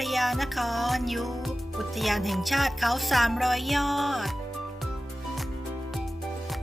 รยานครยูอุทยานแห่งชาติเขาสามรอยยอด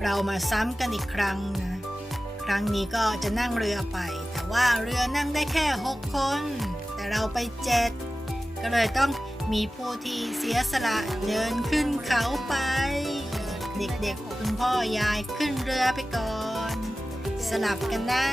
เรามาซ้ำกันอีกครั้งนะ ครั้งนี้ก็จะนั่งเรือไป แต่ว่าเรือนั่งได้แค่ 6 คน แต่เราไปเจ็ดก็เลยต้องมีผู้ที่เสียสละเดินขึ้นเขาไป เด็กๆคุณพ่อยายขึ้นเรือไปก่อน สลับกันนะ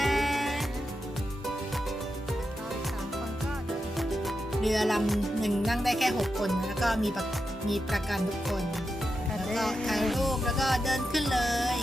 เรือลำหนึ่งนั่งได้แค่ 6 คนนะแล้วก็มีประมีประกันทุกคน แล้วก็ถ่ายรูปแล้วก็เดินขึ้นเลย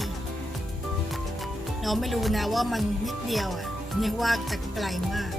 เราไม่รู้นะว่ามันนิดเดียวอะ่ะนึกว่าจะไกลมาก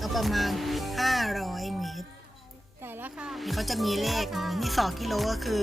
ก็ประมาณ 500 เมตรแต่แล้วค่ะนี่เขาจะมีเลขนะนี่สองกิโลก็คือ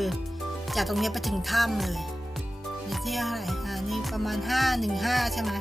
จากตรงเนี้ยไปถึงถ้ำเลยนี่ที่เท่าไหร่อ่านี่ประมาณ 515 ใช่ไหม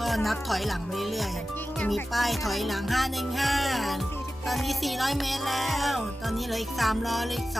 ก็นับถอยหลังไปเรื่อยๆ จะมีป้ายถอยหลัง 515 ตอนนี้ 400 เมตรแล้ว ตอนนี้เหลืออีก 300เหลืออีก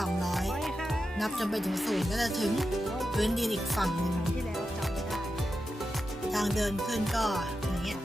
200 นับจนไปถึงศูนย์ก็จะถึงพื้นดินอีกฝั่งหนึ่งที่แล้วจำไม่ได้ทางเดินขึ้นก็อย่างเงี้ย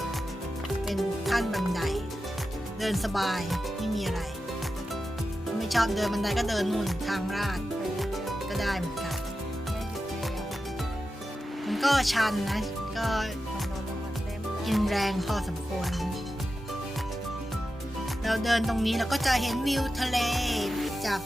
เป็นขั้นบันได เดินสบายไม่มีอะไร ไม่ชอบเดินบันไดก็เดินนู่นทางลาดไปเรื่อยก็ได้เหมือนกันๆไม่หยุดเลยอะมันก็ชันนะ ก็มันโดนลงมาเต็มกินแรงพอสมควร เราเดินตรงนี้เราก็จะเห็นวิวทะเลจาก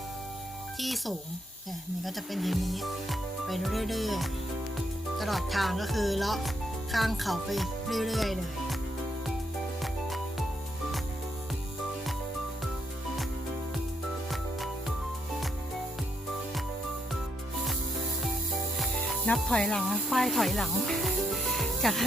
ที่สูงนี่ยมันก็จะเป็นเหินอย่างเงี้ไปเรื่อยๆตลอดทางก็คือเลาะข้างเขาไปเรื่อยๆเลยนับถอยหลังนะป้ายถอยหลัง จาก 550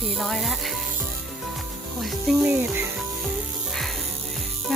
400 แล้ว โอ้ยจิ้งหรีดไหน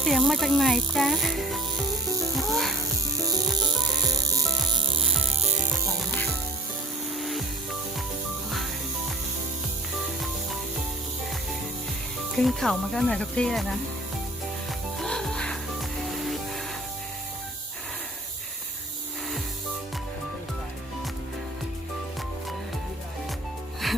เสียงมาจากไหนจ๊ะไปละขึ้นเขามันก็เหนื่อยทุกที่เลยนะ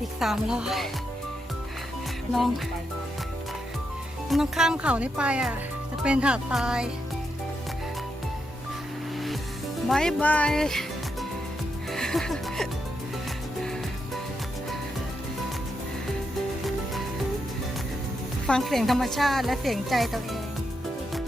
อีกสามร้อยลองน้องข้ามเขานี้ไปอะ จะเป็นหาดทรายบายบายฟังเสียงธรรมชาติและเสียงใจตัวเอง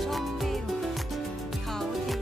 ชมวิวเขาเทียน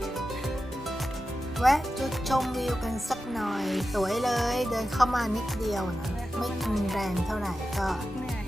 แวะจุดชมวิวกันสักหน่อย สวยเลยเดินเข้ามานิดเดียวนะ ไม่กินแรงเท่าไหร่ก็เนี่ย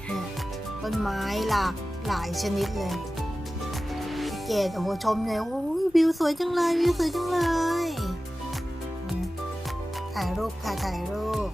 ต้นไม้หลากหลายชนิดเลยเกดโอ้โหชมเลยโอ้ยวิวสวยจังเลยวิวสวยจังเลยถ่ายรูปค่ะถ่ายรูป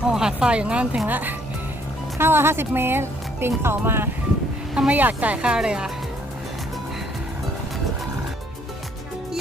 โอ้หาดทรายอยู่นั่นถึงละ550 เมตรปีนเขามาถ้าไม่อยากจ่ายค่าเรือะ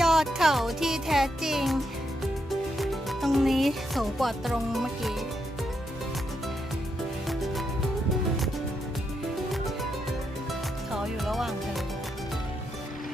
ยอดเขาที่แท้จริง ตรงนี้สูงกว่าตรงเมื่อกี้ เขาอยู่ระหว่างทาง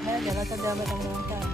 แล้วเดี๋ยวเราจะเดินไปตรงนู้นกัน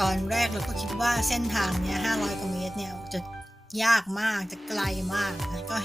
ตอนแรกเราก็คิดว่าเส้นทางเนี้ย500กว่าเมตรเนี่ยจะยากมากจะไกลมาก ก็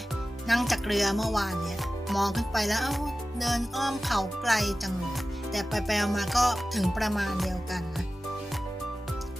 นั่งจากเรือเมื่อวานเนี่ย มองขึ้นไปแล้ว เดินอ้อมเขาไกลจังเลยแต่ไปไปมาก็ถึงประมาณเดียวกันนะ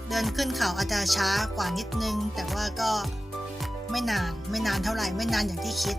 เดินขึ้นเขาอาจจะช้ากว่านิดนึง แต่ว่าก็ไม่นานไม่นานเท่าไหร่ไม่นานอย่างที่คิด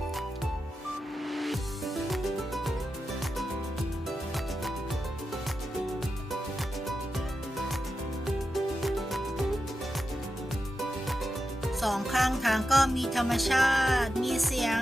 สองข้างทางก็มีธรรมชาติ มีเสียง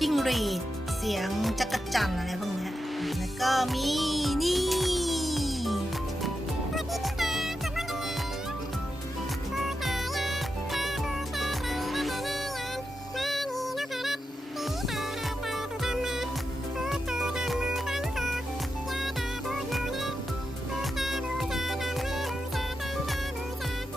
จิ้งหรีด เสียงจักรจันอะไรพวกนี้แล้วก็มี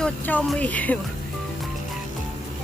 จุดชมวิว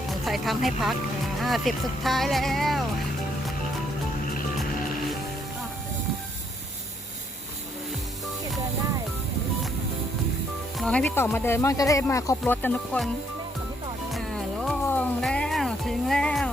สงสัยทำให้พักห้าสิบสุดท้ายแล้วเดินได้ลองให้พี่ต่อมาเดินบ้างจะได้มาครบรถกันทุกคนอ่าลงแล้วถึงแล้ว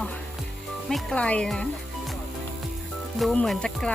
ไม่ไกลนะ ดูเหมือนจะไกล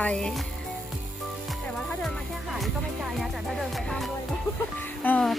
แต่ว่าถ้าเดินมาแค่หาดนี่ก็ไม่ไกลนะ แต่ถ้าเดินไปข้ามด้วย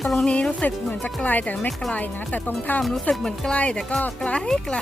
ตรงนี้รู้สึกเหมือนจะไกลแต่ไม่ไกลนะ แต่ตรงถ้ำรู้สึกเหมือนใกล้ แต่ก็ไกลไกล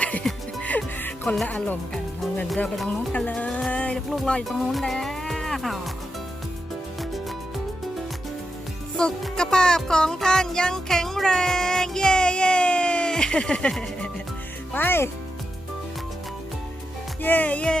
คนละอารมณ์กันเราเดินเดินไปตรงนู้นกันเลย ลูกๆรออยู่ตรงนู้นแล้วสุขภาพของท่านยังแข็งแรง เย่เย่ไป เย่เย่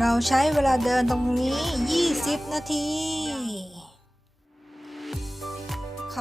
เราใช้เวลาเดินตรงนี้ 20 นาที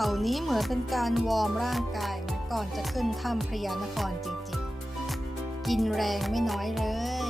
เขานี้เหมือนเป็นการวอร์มร่างกายนะก่อนจะขึ้นถ้ำพระยานครจริงๆ กินแรงไม่น้อยเลย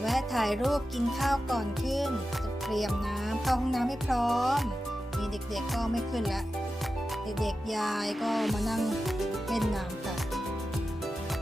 แวะถ่ายรูปกินข้าวก่อนขึ้น จะเตรียมน้ำเข้าห้องน้ำให้พร้อม มีเด็กๆก็ไม่ขึ้นละเด็กๆยายก็มานั่งเล่นน้ำกัน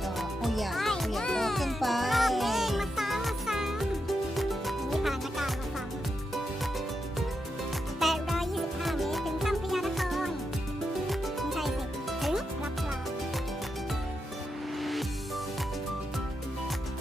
แล้วผู้ใหญ่ผู้ใหญ่ก็ขึ้นไป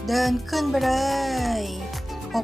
เดินขึ้นไปเลย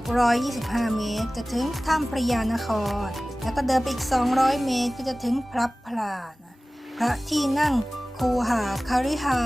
625 เมตร จะถึงถ้ำพระยานคร แล้วก็เดินไปอีก 200 เมตรก็จะถึงพระพลานะพระที่นั่งคูหาคาริหา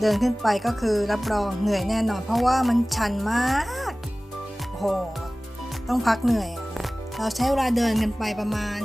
เดินขึ้นไปก็คือรับรองเหนื่อยแน่นอน เพราะว่ามันชันมากโหต้องพักเหนื่อย เราใช้เวลาเดินกันไปประมาณ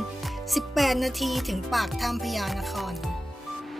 18 นาทีถึงปากถ้ำพญานคร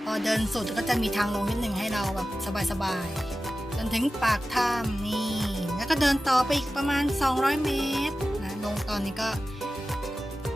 อเดินสุดก็จะมีทางลงนิดหนึ่งให้เราแบบสบายๆ จนถึงปากถ้ำนี่ แล้วก็เดินต่อไปอีกประมาณ 200 เมตรนะลงตอนนี้ก็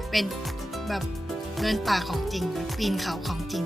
เป็นแบบเดินป่าของจริง ปีนเขาของจริง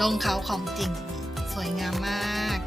ลงเขาของจริง สวยงามมาก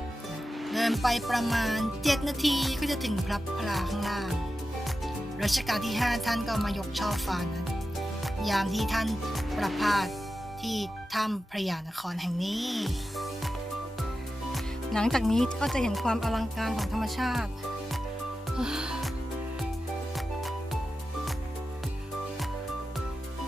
เดินไปประมาณ 7 นาทีก็จะถึงพระพลาข้างล่างรัชกาลที่ 5 ท่านก็มายกช่อฟ้านะยามที่ท่านประพาส ที่ถ้ำพระยานครแห่งนี้ หลังจากนี้ก็จะเห็นความอลังการของธรรมชาติ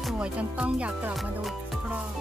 สวยจนต้องอยากกลับมาดูอีกสักรอบ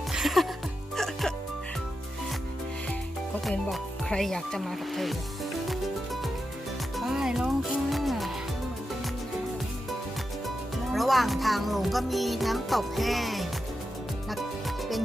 ก็เป็นบอกใครอยากจะมากับเธอไปลงค่ะระหว่างทางลงก็มีน้ำตกแห้งลักเป็น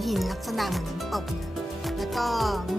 หินลักษณะเหมือนน้ำตกนะแล้วก็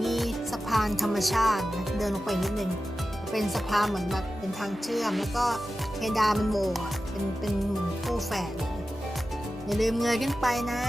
มีสะพานธรรมชาตินะเดินลงไปนิดนึง เป็นสะพานเหมือนแบบเป็นทางเชื่อม แล้วก็เพดานมันโมอะเป็นเป็นเหมือนคู่แฝดอย่าลืมเงยขึ้นไปนะ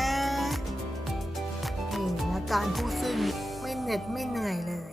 นี่อาการผู้ซึ่งไม่เหน็ดไม่เหนื่อยเลย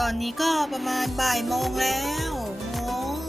ตอนนี้ก็ประมาณบ่ายโมงแล้วโอ้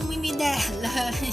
ไม่มีแดดเลย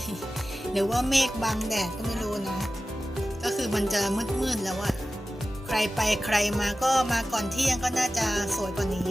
หรือว่าเมฆบังแดดก็ไม่รู้นะ ก็คือมันจะมืดๆแล้วอะใครไปใครมาก็มาก่อนเที่ยงก็น่าจะสวยกว่านี้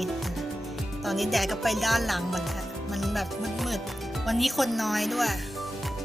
ตอนนี้แดดก็ไปด้านหลังหมดละมันแบบมืดๆ วันนี้คนน้อยด้วย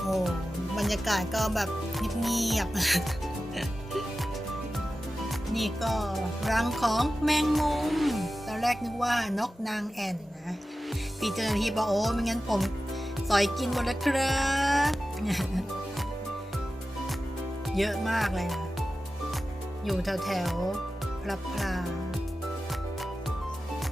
โอ้บรรยากาศก็แบบเงียบๆ นี่ก็รังของแมงมุม แรกนึกว่านกนางแอ่นนะพี่เจ้าหน้าที่บอกโอ้ไม่งั้นผมสอยกินหมดแล้วครับ เยอะมากเลยนะอยู่แถวแถวพลับพลา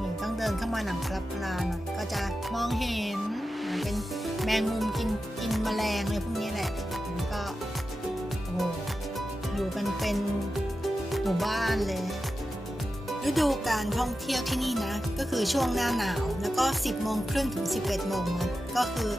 นี่ต้องเดินเข้ามาหนังพลับพลาหน่อยก็จะมองเห็นเป็นแมงมุมกินกินแมลงเลยพวกนี้แหละแล้วก็โอ้โหอยู่กันเป็นหมู่บ้านเลย ฤดูการท่องเที่ยวที่นี่นะ ก็คือช่วงหน้าหนาว แล้วก็ 10โมงครึ่งถึง 11โมงนะก็คือ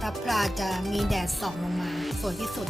พระพราจะมีแดดส่องลงมา สวยที่สุด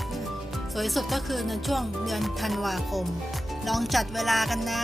สวยที่สุดก็คือในช่วงเดือนธันวาคม ลองจัดเวลากันนะ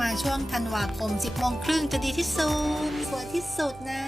มาช่วงธันวาคม 10โมงครึ่งจะดีที่สุด สวยที่สุดนะ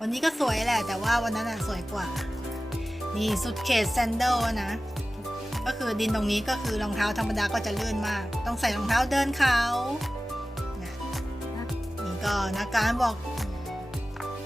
วันนี้ก็สวยแหละ แต่ว่าวันนั้นอะสวยกว่า นี่สุดเขตแซนเดลนะก็คือดินตรงนี้ก็คือรองเท้าธรรมดาก็จะลื่นมาก ต้องใส่รองเท้าเดินเขา ก็นัการบอก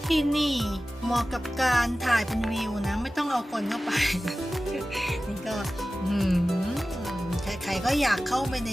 ที่นี่เหมาะกับการถ่ายเป็นวิวนะ ไม่ต้องเอาคนเข้าไป นี่ก็ใครๆก็อยากเข้าไปใน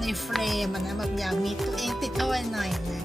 ในเฟรมนะแบบอยากมีตัวเองติดเข้าไปหน่อยนะ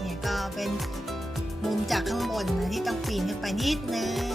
เนี่ยก็เป็นมุมจากข้างบนนะที่ต้องปีนขึ้นไปนิดนึง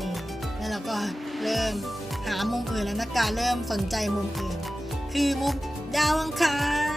นี่แล้วเราก็เริ่มหามุมอื่นแล้วนักการเริ่มสนใจมุมอื่น คือมุมดาวอังคาร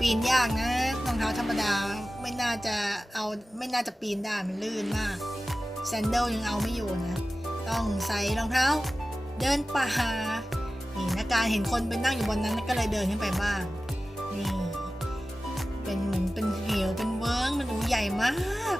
ปีนยากนะรองเท้าธรรมดาไม่น่าจะเอาไม่น่าจะปีนได้มันลื่นมากแซนเดลยังเอาไม่อยู่นะ ต้องใส่รองเท้า เดินป่านี่นักการเห็นคนไปนั่งอยู่บนนั้นก็เลยเดินขึ้นไปบ้าง นี่ เป็นเหมือนเป็นเหวเป็นเวิ้งมันดูใหญ่มาก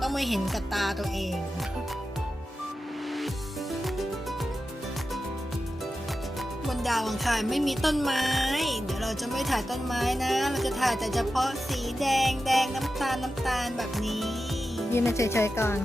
ต้องไม่เห็นกับตาตัวเอง ดาวอังคารไม่มีต้นไม้ เดี๋ยวเราจะไม่ถ่ายต้นไม้นะ เราจะถ่ายแต่เฉพาะสีแดงแดงน้ำตาลน้ำตาลแบบนี้ยืนเฉยๆก่อน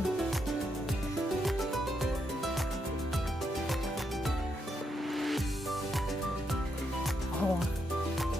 โอ้โห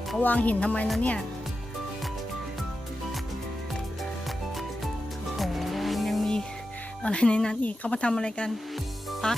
เขาวางหินทำไมนะเนี่ยโอ้โหยังมีอะไรในนั้นอีกเขามาทำอะไรกันพัก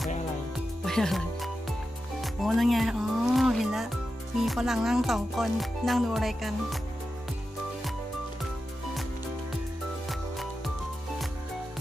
แค่อะไรไว้อะไรโอ้ นั่นไง อ๋อ เห็นแล้ว มีฝรั่งนั่งสองคนนั่งดูอะไรกัน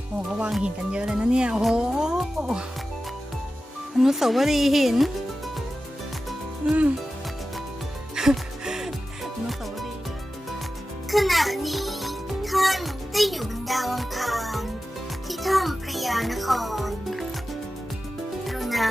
โอ้เขาวางหินกันเยอะเลยนะเนี่ย โอ้โหอนุสาวรีย์หิน อืมอนุสาวรีย์ขณะนี้ ท่านได้อยู่บนดาวอังคารที่ถ้ำพระยานครรุณา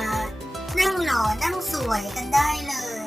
อนั่งสวยกันได้เลย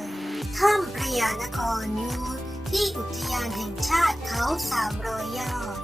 ถ้ำพระยานครอยู่ที่อุทยานแห่งชาติเขาสามรอยยอด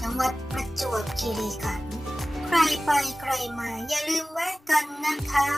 จังหวัดประจวบคีรีขันธ์ใครไปใครมาอย่าลืมแวะกันนะคะ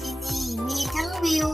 ที่นี่มีทั้งวิว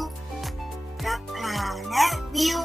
รับพลาและวิว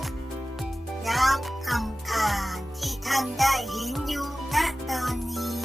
ดาวอังคารที่ท่านได้เห็นอยู่ณตอนนี้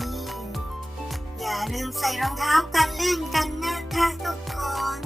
อย่าลืมใส่รองเท้ากันเล่นกันนะคะทุกคน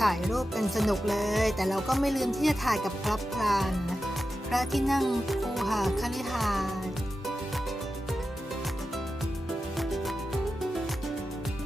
ถ่ายรูปกันสนุกเลย แต่เราก็ไม่ลืมที่จะถ่ายกับพระพรานนะพระที่นั่งภูหาคฤหาสน์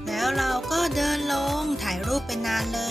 แล้วเราก็เดินลงถ่ายรูปเป็นนานเล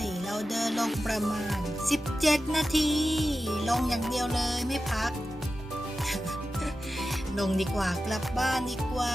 ย เราเดินลงประมาณ 17 นาที ลงอย่างเดียวเลยไม่พัก ลงดีกว่ากลับบ้านดีกว่า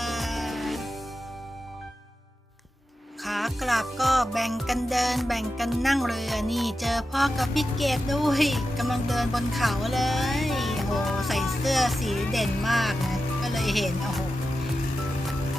ขากลับก็แบ่งกันเดิน แบ่งกันนั่งเรือนี่เจอพ่อกับพี่เกดด้วยกำลังเดินบนเขาเลยโอ้โหใส่เสื้อสีเด่นมากนะ ก็เลยเห็นโอ้โห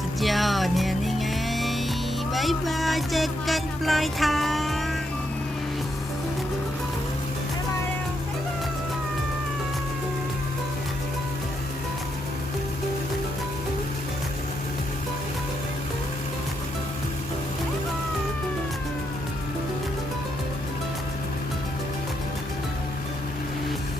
สุดยอดเนี่ยนี่ไงบายบายเจอกันปลายทาง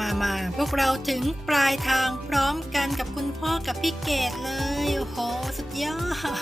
มามาพวกเราถึงปลายทางพร้อมกันกับคุณพ่อกับพี่เกดเลย โอ้โห สุดยอ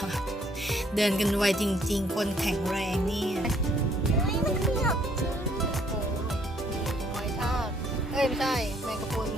ด เดินกันไวจริง ๆ คนแข็งแรงเนี่ยหอยทากเอ้ย ไม่ใช่ แมงกะพรุน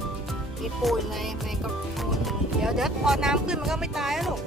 มีปูนในแมงกะพรุนเดี๋ยวเดี๋ยวพอน้ำขึ้นมันก็ไม่ตายแล้วลูก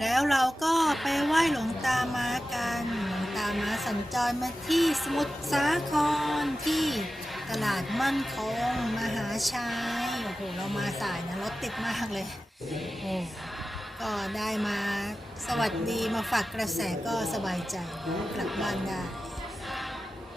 แล้วเราก็ไปไหว้หลวงตามากันหลวงตามาสัญจรมาที่สมุทรสาครที่ตลาดมั่นคงมหาชัยโอ้โหเรามาสายนะรถติดมากเลยโอ้ก็ได้มาสวัสดีมาฝากกระแสก็สบายใจกลับบ้านได้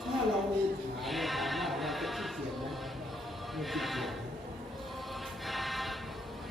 ถ้าเรามีฐานในฐานะเราจะขี้เกียจไหมไม่ขี้เกียจ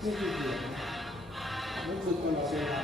ไม่ขี้เกียจ นั่นคือตลอดเวลา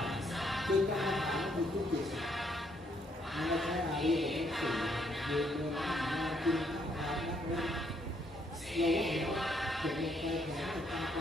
คือการทำฐานคือขี้เกียจมันก็ใช้อายุของสี่เดินเดินนั่งนอนกินข้าวทานนั่งเล่นเราก็เห็นเขียนลงไปแผลในตาไป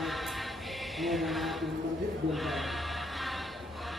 ในเวลาเป็นบันทึกดวงใจ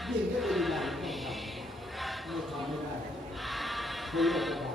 ยิ่งก็เป็นอย่างที่ต้องทำไม่ทำไม่ได้รร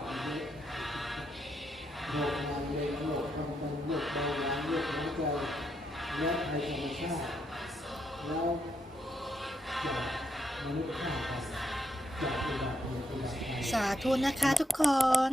ธุนะคะทุกคน